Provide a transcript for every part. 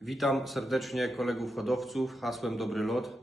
Witam serdecznie kolegów hodowców hasłem Dobry Lot.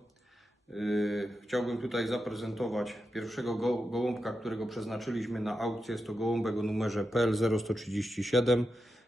Yy, Chciałbym tutaj zaprezentować pierwszego go gołąbka, którego przeznaczyliśmy na aukcję. Jest to gołąbek o numerze PL 0137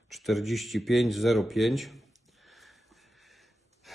4505.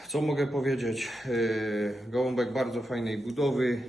Co mogę powiedzieć? Yy, Gołąbek bardzo fajnej budowy.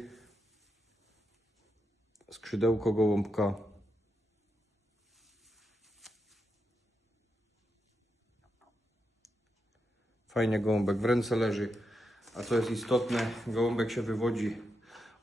Skrzydełko gołąbka. Fajnie gołąbek w ręce leży. A co jest istotne, gołąbek się wywodzi.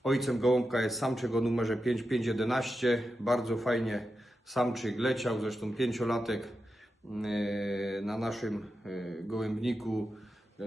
Ojcem gołąbka jest samczyk o numerze 5511. Bardzo fajnie samczyk leciał, zresztą pięciolatek yy, na naszym yy, gołębniku. Yy,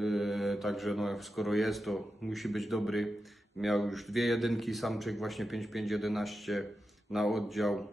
Także no, skoro jest, to musi być dobry. Miał już dwie jedynki, samczyk właśnie 5511 na oddział.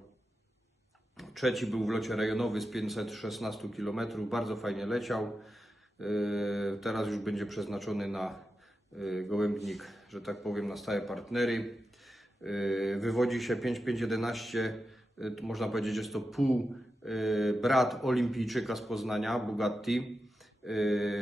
Trzeci był w locie rejonowy z 516 km. Bardzo fajnie leciał. Yy, Teraz już będzie przeznaczony na yy, gołębnik, że tak powiem, na stałe partnery. Yy, Wywodzi się 5511, yy, to można powiedzieć, jest to pół brat olimpijczyka z Poznania, Bugatti,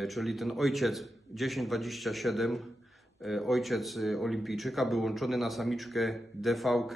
czyli ten ojciec 1027, yy, ojciec olimpijczyka, był łączony na samiczkę DV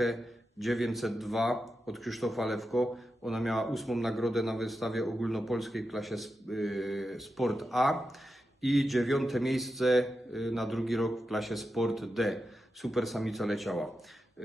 902 od Krzysztofa Lewko. Ona miała ósmą nagrodę na wystawie ogólnopolskiej w klasie yy, Sport A i dziewiąte miejsce yy, na drugi rok w klasie Sport D. Super samica leciała. Yy,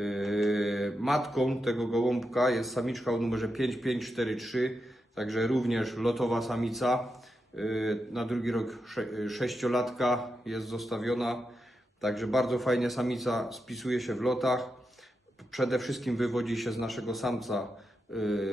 Matką tego gołąbka jest samiczka o numerze 5543, także również lotowa samica. Na drugi rok sze- sześciolatka jest zostawiona, także bardzo fajnie samica spisuje się w lotach. Przede wszystkim wywodzi się z naszego samca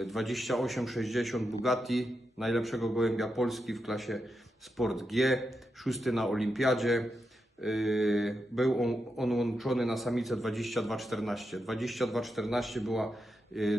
y, 2860 Bugatti, najlepszego gołębia Polski w klasie Sport G, szósty na Olimpiadzie. Y, Był on, on łączony na samicę 2214. 2214 była y,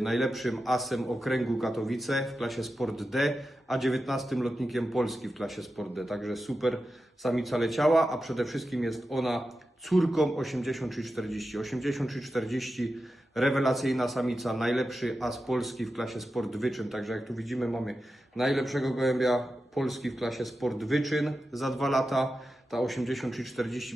najlepszym asem okręgu Katowice w klasie Sport D, a 19 lotnikiem Polski w klasie Sport D. Także super samica leciała, a przede wszystkim jest ona córką 8340. 8340 rewelacyjna samica, najlepszy as Polski w klasie Sport Wyczyn. Także jak tu widzimy, mamy najlepszego gołębia Polski w klasie Sport Wyczyn za dwa lata. Ta 8340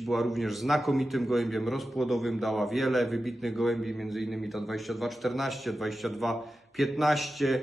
była również znakomitym gołębiem rozpłodowym, dała wiele wybitnych gołębi, m.in. ta 2214, 2215,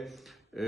yy,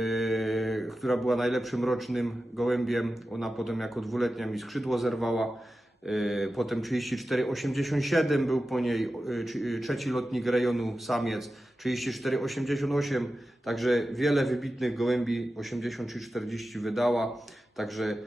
która była najlepszym rocznym gołębiem. Ona potem jako dwuletnia mi skrzydło zerwała. Yy, Potem 34,87 był po niej czy- yy, trzeci lotnik rejonu samiec, 34,88, także wiele wybitnych gołębi 83,40 wydała, także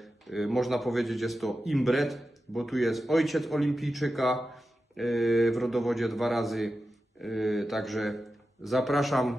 można powiedzieć jest to imbret, bo tu jest ojciec olimpijczyka w rodowodzie dwa razy, także zapraszam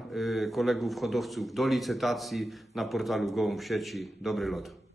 kolegów hodowców do licytacji na portalu Gołąb w sieci. Dobry lot.